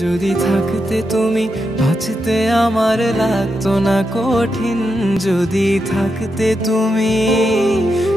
যদি থাকতে তুমি বাঁচতে আমার লাগতো না কঠিন। যদি থাকতে তুমি,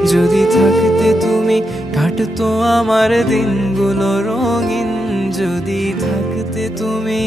যদি থাকতে তুমি কাটতো আমার দিনগুলো রঙিন। যদি থাকতে তুমি,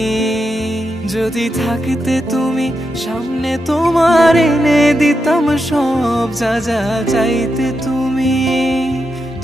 যদি থাকতে তুমি সামনে তোমার এনে দিতাম সব যা যা চাইতে তুমি।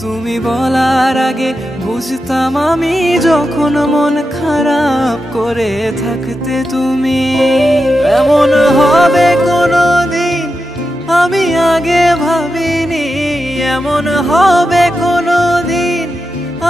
তুমি বলার আগে বুঝতাম আমি যখন মন খারাপ করে থাকতে তুমি। এমন হবে কোনো দিন আমি আগে ভাবিনি। এমন হবে কোনো দিন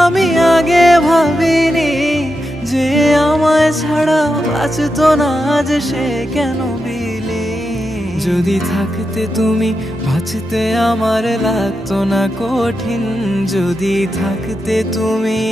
আমি আগে ভাবিনি যে আমায় ছাড়া বাঁচতো না আজ সে কেন বিলি যদি থাকতে তুমি বাঁচতে আমার লাগতো না, কঠিন যদি থাকতে তুমি,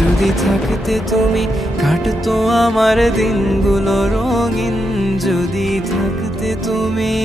যদি থাকতে তুমি কাটতো আমার দিনগুলো, রঙিন যদি থাকতে তুমি।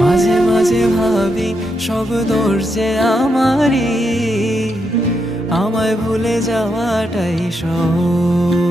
মাঝে মাঝে ভাবি সব দোষ আমারই, আমায় ভুলে যাওয়াটাই সহজ।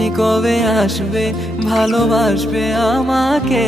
তুমি কবে আসবে? ভালোবাসবে আমাকে।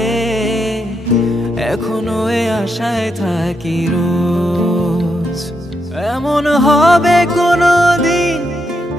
এখনও এ আশায় থাকি রোজ। এমন হবে কোনো দিন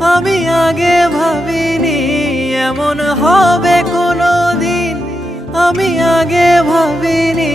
আমি আগে ভাবিনি। এমন হবে কোনো দিন আমি আগে ভাবিনি।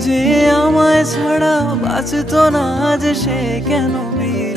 যে আমায় ছাড়া বাঁচতো না, আজ সে কেন বিলি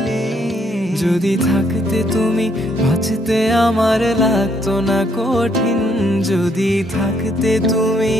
যদি থাকতে তুমি বাঁচতে আমার লাগতো না, কঠিন যদি থাকতে তুমি,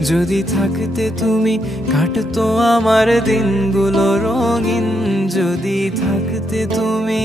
যদি থাকতে তুমি কাটতো আমার দিনগুলো, রঙিন যদি থাকতে তুমি।